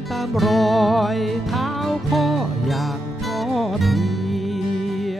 นตามรอยเท้าพ่ออย่างทอดเทีย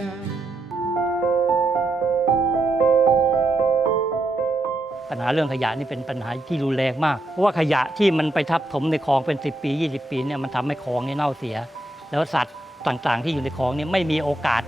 ปัญหาเรื่องขยะนี่เป็นปัญหาที่รุนแรงมาก เพราะว่าขยะที่มันไปทับถมในคลองเป็น 10 ปี 20 ปีเนี่ยมันทำให้คลองนี่เน่าเสีย แล้วสัตว์ต่างๆ ที่อยู่ในคลองนี่ไม่มีโอกาส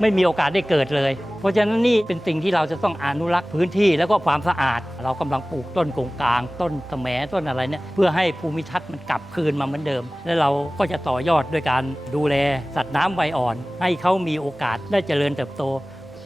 ไม่มีโอกาสได้เกิดเลย เพราะฉะนั้นนี่เป็นสิ่งที่เราจะต้องอนุรักษ์พื้นที่แล้วก็ความสะอาด เรากำลังปลูกต้นกงกลาง ต้นสะแหมต้นอะไรเนี่ยเพื่อให้ภูมิทัศน์มันกลับคืนมาเหมือนเดิม และเราก็จะต่อยอดด้วยการดูแลสัตว์น้ำใบอ่อน ให้เขามีโอกาสได้เจริญเติบโต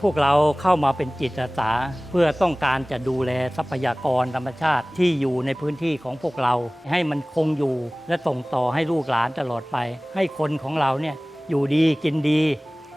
พวกเราเข้ามาเป็นจิตอาสาเพื่อต้องการจะดูแลทรัพยากรธรรมชาติที่อยู่ในพื้นที่ของพวกเรา ให้มันคงอยู่และส่งต่อให้ลูกหลานตลอดไป ให้คนของเราเนี่ยอยู่ดีกินดี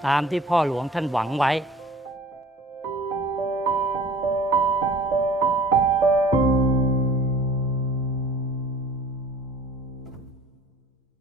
ตามที่พ่อหลวงท่านหวังไว้